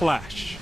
Clash.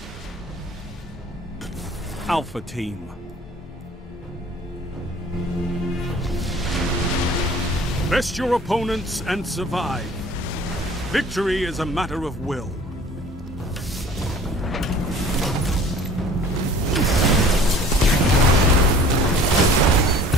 Alpha Team. Best your opponents and survive. Victory is a matter of will.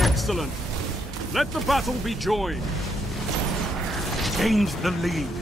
Excellent. Let the battle be joined. Gained the lead.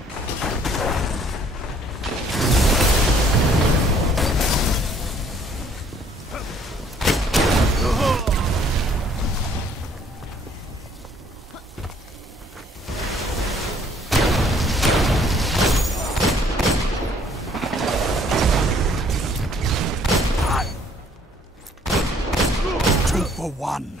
For one.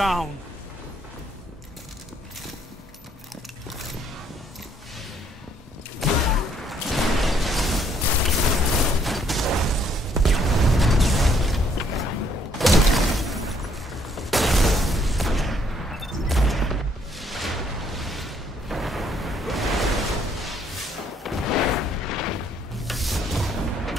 Down.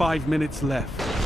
Five minutes left.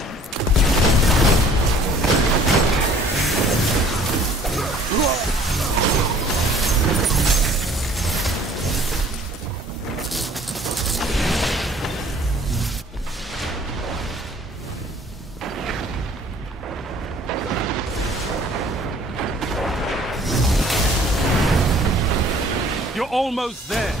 You're almost there.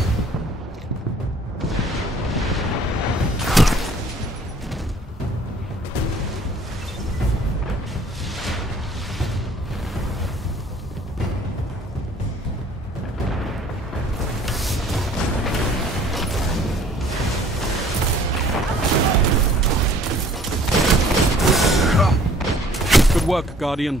Work, Guardian.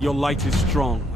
Your light is strong.